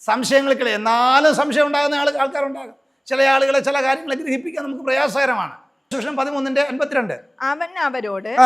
സംശയങ്ങൾക്കിടെ എന്നാലും സംശയം ഉണ്ടാകുന്ന ആൾ ആൾക്കാരുണ്ടാകും. ചില ആളുകളെ ചില കാര്യങ്ങളെ ഗ്രഹിപ്പിക്കാൻ നമുക്ക് പ്രയാസകരമാണ്. സുഷം പതിമൂന്നിന്റെ അൻപത്തിരണ്ട്. അവൻ അവരോട്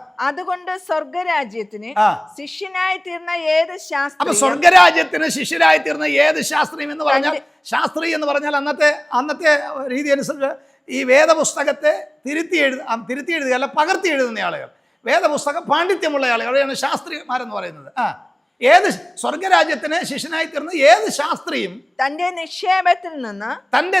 അതുകൊണ്ട് സ്വർഗരാജ്യത്തിന് ശിഷ്യനായി തീർന്ന ഏത് അപ്പൊ ശാസ്ത്രം സ്വർഗരാജ്യത്തിന് ശിഷ്യനായി തീർന്ന ഏത് ശാസ്ത്രീയം എന്ന് പറഞ്ഞാൽ ശാസ്ത്രി എന്ന് പറഞ്ഞാൽ അന്നത്തെ അന്നത്തെ രീതി അനുസരിച്ച് ഈ വേദപുസ്തകത്തെ തിരുത്തി എഴുത തിരുത്തി എഴുതുക അല്ല പകർത്തി എഴുതുന്ന ആളുകൾ. വേദപുസ്തകം പാണ്ഡിത്യമുള്ള ആളുകൾ. അവരെയാണ് ശാസ്ത്രിമാരെന്ന് പറയുന്നത്. ആ. ഏത് സ്വർഗരാജ്യത്തിന് ശിഷ്യനായി തീർന്ന ഏത് ശാസ്ത്രിയും തന്റെ നിക്ഷേപത്തിൽ നിന്ന് തന്റെ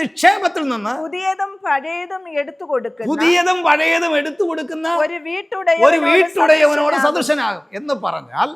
നിക്ഷേപത്തിൽ നിന്ന് പുതിയതും പഴയതും എടുത്തു കൊടുക്കുന്ന പുതിയതും പഴയതും എടുത്തു കൊടുക്കുന്ന ഒരു വീട്ടുടയ ഒരു വീട്ടുടയവനോട് സദൃശനാകും. എന്ന് പറഞ്ഞാൽ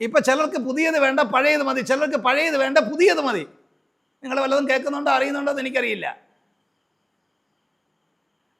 ഇപ്പൊ ചിലർക്ക് പുതിയത് വേണ്ട പഴയത് മതി. ചിലർക്ക് പഴയത് വേണ്ട പുതിയത് മതി. നിങ്ങൾ വല്ലതും കേൾക്കുന്നുണ്ടോ അറിയുന്നുണ്ടോ എന്ന് എനിക്കറിയില്ല.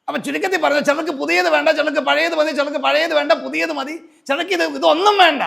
അപ്പൊ ചുരുക്കത്തിൽ പറഞ്ഞ ചിലർക്ക് പുതിയത് വേണ്ട ചിലർക്ക് പഴയത് മതി ചിലർക്ക് പഴയത് വേണ്ട പുതിയത് മതി. ചിലർക്ക് ഇത് ഇതൊന്നും വേണ്ട.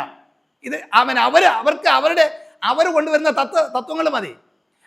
ഇത് അവൻ അവർ അവർക്ക് അവരുടെ അവർ കൊണ്ടുവരുന്ന തത്വ തത്വങ്ങൾ മതി.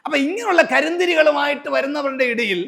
അപ്പൊ ഇങ്ങനെയുള്ള കരിന്തിരികളുമായിട്ട് വരുന്നവരുടെ ഇടയിൽ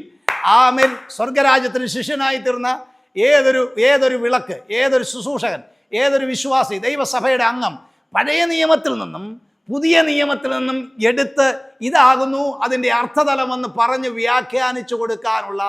ആമേൽ സ്വർഗരാജ്യത്തിന് ശിഷ്യനായി തീർന്ന ഏതൊരു ഏതൊരു വിളക്ക് ഏതൊരു ശുശ്രൂഷകൻ ഏതൊരു വിശ്വാസി ദൈവസഭയുടെ അംഗം പഴയ നിയമത്തിൽ നിന്നും പുതിയ നിയമത്തിൽ നിന്നും എടുത്ത് ഇതാകുന്നു. അതിന്റെ അർത്ഥതലമെന്ന് പറഞ്ഞ് വ്യാഖ്യാനിച്ചു കൊടുക്കാനുള്ള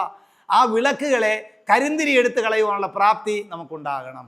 ആ വിളക്കുകളെ കരിന്തിരി എടുത്ത് കളയുവാനുള്ള പ്രാപ്തി നമുക്കുണ്ടാകണം.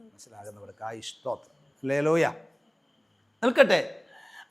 മനസ്സിലാകുന്നവർക്ക് ആ ഇഷ്ടോത്രം ലേലോയ. നിൽക്കട്ടെ.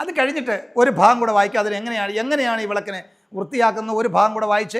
അത് കഴിഞ്ഞിട്ട് ഒരു ഭാഗം കൂടെ വായിക്കുക. അതിന് എങ്ങനെയാണ് എങ്ങനെയാണ് ഈ വിളക്കിനെ വൃത്തിയാക്കുന്ന ഒരു ഭാഗം കൂടെ വായിച്ച്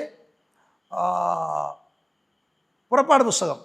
പുറപ്പാട് പുസ്തകം.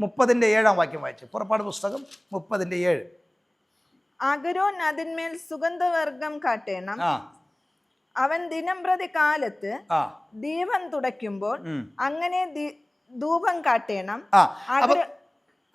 മുപ്പതിന്റെ ഏഴാം വാക്യം വായിച്ചു. പുറപ്പാട് പുസ്തകം മുപ്പതിന്റെ ഏഴ്. അഗരോൻ അതിന്മേൽ സുഗന്ധവർഗം കാട്ടേണം. അവൻ ദിനം പ്രതി കാലത്ത് ദീപം തുടയ്ക്കുമ്പോൾ അങ്ങനെ ധൂപം കാട്ടേണം.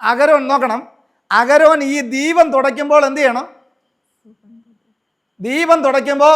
അഗരോൻ നോക്കണം. അഗരോൻ ഈ ദീപം തുടയ്ക്കുമ്പോൾ എന്ത് ചെയ്യണം? ദീപം തുടയ്ക്കുമ്പോൾ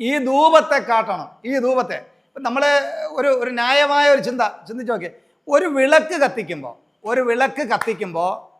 ഈ ധൂപത്തെ കാട്ടണം. ഈ ധൂപത്തെ. നമ്മൾ ഒരു ഒരു ന്യായമായ ഒരു ചിന്ത ചിന്തിച്ച് നോക്കിയേ. ഒരു വിളക്ക് കത്തിക്കുമ്പോൾ ഒരു വിളക്ക് കത്തിക്കുമ്പോൾ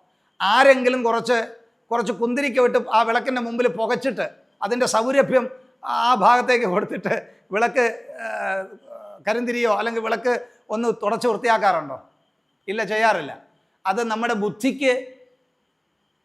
ആരെങ്കിലും കുറച്ച് കുറച്ച് കുന്തിരിക്ക വിട്ട് ആ വിളക്കിന്റെ മുമ്പിൽ പുകച്ചിട്ട് അതിന്റെ സൗരഭ്യം ആ ഭാഗത്തേക്ക് കൊടുത്തിട്ട് വിളക്ക് കരിന്തിരിയോ അല്ലെങ്കിൽ വിളക്ക് ഒന്ന് തുടച്ച് വൃത്തിയാക്കാറുണ്ടോ? ഇല്ല ചെയ്യാറില്ല. അത് നമ്മുടെ ബുദ്ധിക്ക്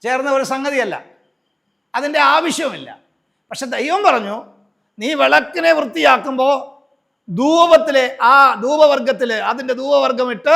ചേർന്ന ഒരു സംഗതിയല്ല. അതിന്റെ ആവശ്യമില്ല പക്ഷെ ദൈവം പറഞ്ഞു നീ വിളക്കിനെ വൃത്തിയാക്കുമ്പോൾ ധൂപത്തിലെ ആ ധൂപവർഗത്തിൽ അതിന്റെ ധൂപവർഗം ഇട്ട്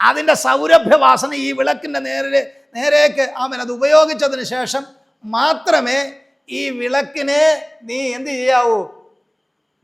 അതിന്റെ സൗരഭ്യവാസന ഈ വിളക്കിന്റെ നേരെ നേരേക്ക് അവൻ അത് ഉപയോഗിച്ചതിന് ശേഷം മാത്രമേ ഈ വിളക്കിനെ നീ എന്ത് ചെയ്യാവൂ?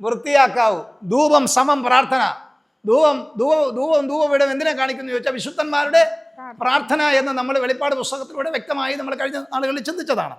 വൃത്തിയാക്കാവൂ. ധൂപം സമം പ്രാർത്ഥന. ധൂപം ധൂപ ധൂപം ധൂപവിടം എന്തിനെ കാണിക്കുന്നു ചോദിച്ചാൽ വിശുദ്ധന്മാരുടെ പ്രാർത്ഥന. എന്ന് നമ്മൾ വെളിപ്പാട് പുസ്തകത്തിലൂടെ വ്യക്തമായി നമ്മൾ കഴിഞ്ഞ നാളുകളിൽ ചിന്തിച്ചതാണ്.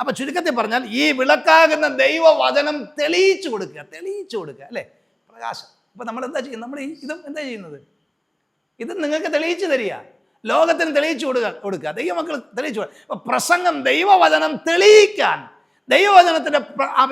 അപ്പൊ ചുരുക്കത്തിൽ പറഞ്ഞാൽ ഈ വിളക്കാകുന്ന ദൈവവചനം തെളിയിച്ചു കൊടുക്കുക തെളിയിച്ചു കൊടുക്കുക അല്ലേ? പ്രകാശം. അപ്പൊ നമ്മൾ എന്താ ചെയ്യുന്നത്? നമ്മൾ ഇതും എന്താ ചെയ്യുന്നത്? ഇത് നിങ്ങൾക്ക് തെളിയിച്ചു തരിക. ലോകത്തിന് തെളിയിച്ചു കൊടുക്കുക കൊടുക്കുക ദൈവമക്കൾ തെളിയിച്ചു കൊടുക്കുക അപ്പൊ പ്രസംഗം ദൈവവചനം തെളിയിക്കാൻ. ദൈവവചനത്തിന്റെ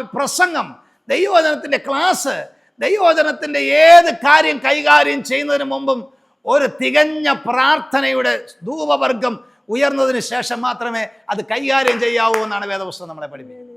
പ്രസംഗം ദൈവവചനത്തിന്റെ ക്ലാസ് ദൈവവചനത്തിന്റെ ഏത് കാര്യം കൈകാര്യം ചെയ്യുന്നതിന് മുമ്പും ഒരു തികഞ്ഞ പ്രാർത്ഥനയുടെ ധൂപവർഗം ഉയർന്നതിന് ശേഷം മാത്രമേ അത് കൈകാര്യം ചെയ്യാവൂ എന്നാണ് വേദപുസ്തകം നമ്മളെ പഠിപ്പിക്കുന്നത്.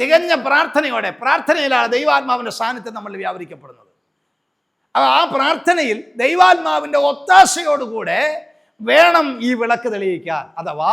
തികഞ്ഞ പ്രാർത്ഥനയോടെ പ്രാർത്ഥനയിലാണ് ദൈവാത്മാവിന്റെ സാന്നിധ്യം നമ്മൾ വ്യാപരിക്കപ്പെടുന്നത്. ആ പ്രാർത്ഥനയിൽ ദൈവാത്മാവിന്റെ ഒത്താശയോടുകൂടെ വേണം ഈ വിളക്ക് തെളിയിക്കാൻ അഥവാ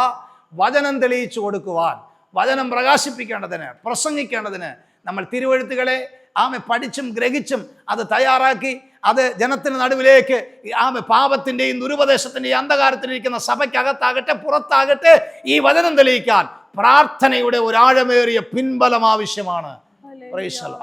വചനം തെളിയിച്ചു കൊടുക്കുവാൻ വചനം പ്രകാശിപ്പിക്കേണ്ടതിന് പ്രസംഗിക്കേണ്ടതിന് നമ്മൾ തിരുവഴുത്തുകളെ ആമെ പഠിച്ചും ഗ്രഹിച്ചും അത് തയ്യാറാക്കി അത് ജനത്തിന് നടുവിലേക്ക് ആ പാപത്തിന്റെയും ദുരുപദേശത്തിന്റെയും അന്ധകാരത്തിലിരിക്കുന്ന സഭയ്ക്കകത്താകട്ടെ പുറത്താകട്ടെ ഈ വചനം തെളിയിക്കാൻ പ്രാർത്ഥനയുടെ ഒരാഴമേറിയ പിൻബലം ആവശ്യമാണ്.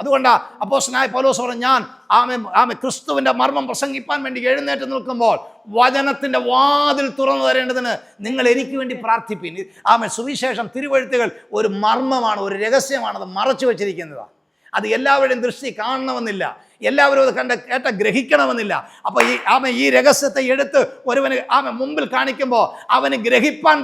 അതുകൊണ്ടാ അപ്പോസ്തലനായ പൗലോസ് പറഞ്ഞു ഞാൻ ആമെ ആമെ ക്രിസ്തുവിന്റെ മർമ്മം പ്രസംഗിപ്പാൻ വേണ്ടി എഴുന്നേറ്റ് നിൽക്കുമ്പോൾ വചനത്തിന്റെ വാതിൽ തുറന്നു തരേണ്ടതിന് നിങ്ങൾ എനിക്ക് വേണ്ടി പ്രാർത്ഥിപ്പിൻ. ആമെ സുവിശേഷം തിരുവഴുത്തുകൾ ഒരു മർമ്മമാണ് ഒരു രഹസ്യമാണ് അത് മറച്ചു വെച്ചിരിക്കുന്നതാണ് അത് എല്ലാവരുടെയും ദൃഷ്ടി കാണണമെന്നില്ല. എല്ലാവരും അത് കണ്ട് കേട്ട ഗ്രഹിക്കണമെന്നില്ല. അപ്പോൾ ഈ ആമ ഈ രഹസ്യത്തെ എടുത്ത് ഒരുവന് ആമ മുമ്പിൽ കാണിക്കുമ്പോൾ അവന് ഗ്രഹിപ്പാൻ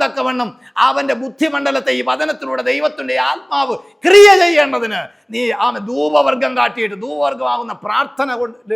തക്കവണ്ണം അവന്റെ ബുദ്ധിമണ്ഡലത്തെ ഈ വചനത്തിലൂടെ ദൈവത്തിന്റെ ആത്മാവ് ക്രിയ ചെയ്യേണ്ടതിന് നീ ആമ ധൂപവർഗം കാട്ടിയിട്ട് ധൂപവർഗമാകുന്ന പ്രാർത്ഥന കൊണ്ട്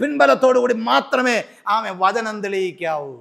പിൻബലത്തോടു കൂടി മാത്രമേ ആമ വചനം തെളിയിക്കാവൂ.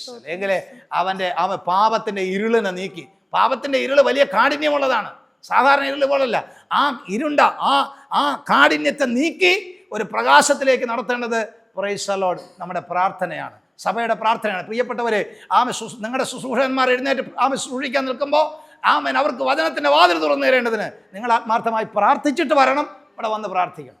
എങ്കിലേ അവന്റെ ആമ പാപത്തിന്റെ ഇരുളിനെ നീക്കി. പാപത്തിന്റെ ഇരുൾ വലിയ കാഠിന്യമുള്ളതാണ്. സാധാരണ ഇരുൾ പോലല്ല. ആ ഇരുണ്ട ആ ആ കാഠിന്യത്തെ നീക്കി ഒരു പ്രകാശത്തിലേക്ക് നടത്തേണ്ടത് പ്രൈസലോഡ് നമ്മുടെ പ്രാർത്ഥനയാണ്. സഭയുടെ പ്രാർത്ഥനയാണ്. പ്രിയപ്പെട്ടവരെ ആമ നിങ്ങളുടെ ശുശ്രൂഷകന്മാർ എഴുന്നേറ്റ് ആമ ശുശ്രൂഷിക്കാൻ നിൽക്കുമ്പോൾ ആമൻ അവർക്ക് വചനത്തിന്റെ വാതിൽ തുറന്നു തരേണ്ടതിന് നിങ്ങൾ ആത്മാർത്ഥമായി പ്രാർത്ഥിച്ചിട്ട് വരണം. ഇവിടെ വന്ന് പ്രാർത്ഥിക്കണം.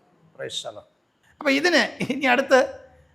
പ്രൈസലോഡ് അപ്പോൾ ഇതിന് ഇനി അടുത്ത്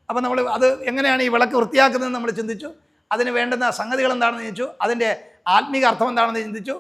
അപ്പോൾ നമ്മൾ അത് എങ്ങനെയാണ് ഈ വിളക്ക് വൃത്തിയാക്കുന്നതെന്ന് നമ്മൾ ചിന്തിച്ചു. അതിന് വേണ്ടുന്ന സംഗതികൾ എന്താണെന്ന് ചിന്തിച്ചു അതിന്റെ ആത്മീക അർത്ഥം എന്താണെന്ന് ചിന്തിച്ചു.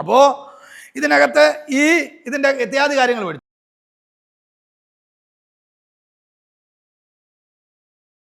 അപ്പോൾ ഇതിനകത്ത് ഈ ഇതിന്റെ ഇത്യാദി കാര്യങ്ങൾ പഠിച്ചു.